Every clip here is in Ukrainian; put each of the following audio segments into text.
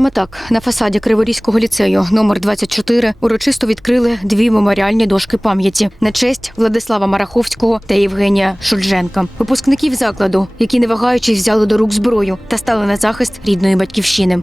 Саме так на фасаді Криворізького ліцею номер 24 урочисто відкрили дві меморіальні дошки пам'яті на честь Владислава Мараховського та Євгенія Шульженка, випускників закладу, які не вагаючись взяли до рук зброю та стали на захист рідної батьківщини.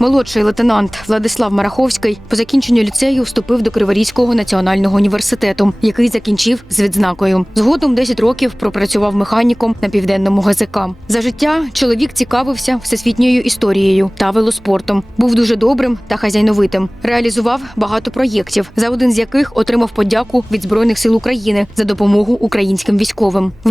Молодший лейтенант Владислав Мараховський по закінченню ліцею вступив до Криворізького національного університету, який закінчив з відзнакою. Згодом 10 років пропрацював механіком на південному ГЗК. За життя чоловік цікавився всесвітньою історією та велоспортом. Був дуже добрим та хазяйновитим. Реалізував багато проєктів, за один з яких отримав подяку від збройних сил України за допомогу українським військовим. В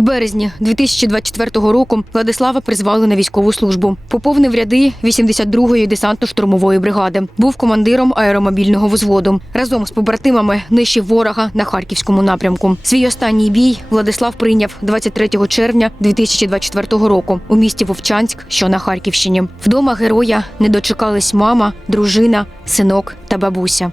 березні 2024 року Владислава призвали на військову службу. Поповнив ряди 82-ї десантно-штурмової бригади. Був командиром аеромобільного взводу. Разом з побратимами нищив ворога на харківському напрямку. Свій останній бій Владислав прийняв 23 червня 2024 року у місті Вовчанськ, що на Харківщині. Вдома героя не дочекались мама, дружина, синок та бабуся.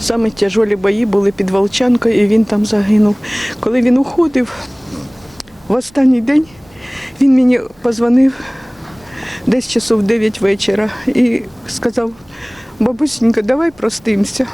Саме тяжолі бої були під Волчанкою, і він там загинув. Коли він уходив в останній день, він мені позвонив десь часов 9 вечора і сказав, бабусенька, давай простимося.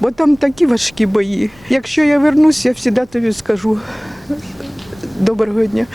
Бо там такі важкі бої. Якщо я вернусь, я завжди тобі скажу доброго дня.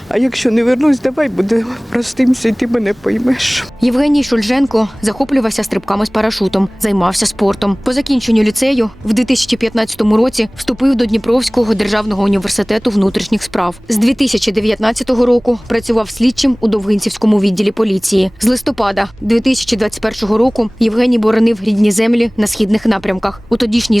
А якщо не вернусь, давай буде простимося, і ти мене поймеш. Євгеній Шульженко захоплювався стрибками з парашутом, займався спортом. По закінченню ліцею в 2015 році вступив до Дніпровського державного університету внутрішніх справ. З 2019 року працював слідчим у Довгинцівському відділі поліції. З листопада 2021 року Євгеній боронив рідні землі на східних напрямках у тодішній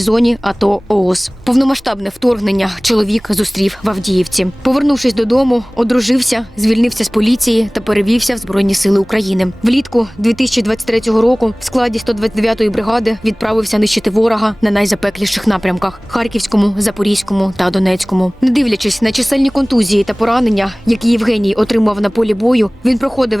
зоні АТО ООС. Повномасштабне вторгнення чоловік зустрів в Авдіївці. Повернувшись додому, одружився, звільнився з поліції та перевівся в Збройні Сили України. Влітку 2023 року в складі 129-ї бригади відправився нищити ворога на найзапекліших напрямках Харківському, Запорізькому та Донецькому. Не дивлячись на чисельні контузії та поранення, які Євгеній отримав на полі бою, він проходив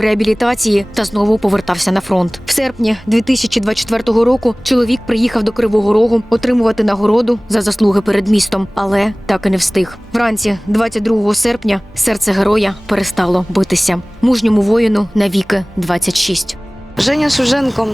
реабілітації та знову повертався на фронт. В серпні 2024 року чоловік приїхав до Кривого Рогу отримувати нагороду за заслуги перед містом, але так і не встиг. Вранці 22 серпня серце героя перестало битися. Мужньому воїну навіки 26. Женя Шуженко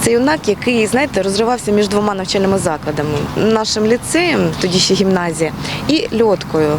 це юнак, який, знаєте, розривався між двома навчальними закладами нашим ліцеєм, тоді ще гімназія, і льоткою.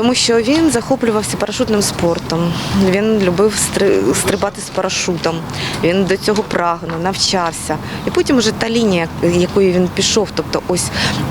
Тому що він захоплювався парашутним спортом. Він любив стри- стрибати з парашутом. Він до цього прагнув, навчався. І потім вже та лінія, якою він пішов, тобто ось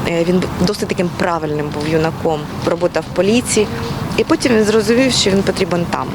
е, він досить таким правильним був юнаком, робота в поліції. І потім він зрозумів, що він потрібен там.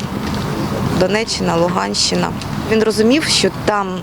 Донеччина, Луганщина. Він розумів, що там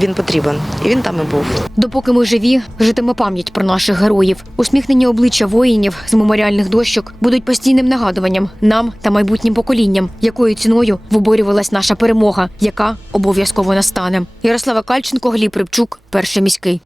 він потрібен, і він там і був. Допоки ми живі, житиме пам'ять про наших героїв. Усміхнені обличчя воїнів з меморіальних дощок будуть постійним нагадуванням нам та майбутнім поколінням, якою ціною виборювалась наша перемога, яка обов'язково настане. Ярослава Кальченко, Гліб Рибчук, перший міський.